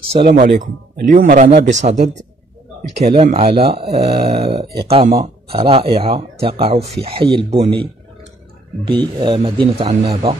السلام عليكم. اليوم رانا بصدد الكلام على آه، إقامة رائعة تقع في حي البوني بمدينة عنابة.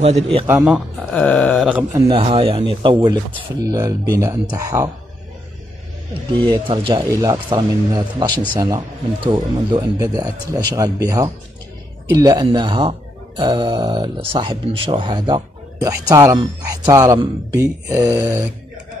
وهذه الإقامة آه، رغم أنها يعني طولت في البناء نتاعها لترجع إلى أكثر من 12 سنة منذ أن بدأت الأشغال بها إلا أنها آه، صاحب المشروع هذا احترم احترم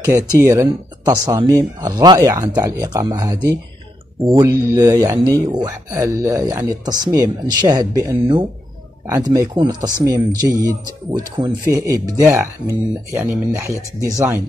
بكثير التصاميم الرائعة نتاع الإقامة هذه وال يعني يعني التصميم نشاهد بأنه عندما يكون التصميم جيد وتكون فيه إبداع من يعني من ناحية ال design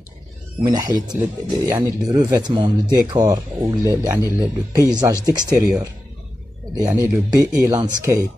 ومن ناحية يعني ال revêtement ال décor يعني le paysage d'extérieur يعني لو pay ال landscape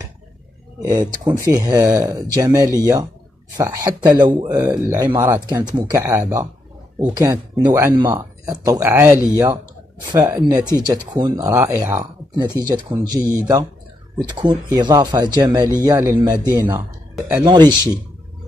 تكون فيه جمالية فحتى لو آه، العمارات كانت مكعبة وكانت نوعا ما الضوء عالية فالنتيجة تكون رائعة النتيجة تكون جيدة وتكون إضافة جمالية للمدينة. l'enrichir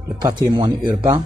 le urbain.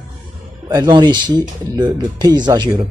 l'enrichir le paysage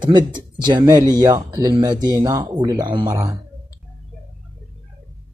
تمد جمالية للمدينة وللعمران.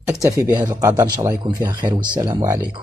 أكتفي بهذا القدر إن شاء الله يكون فيها خير والسلام عليكم.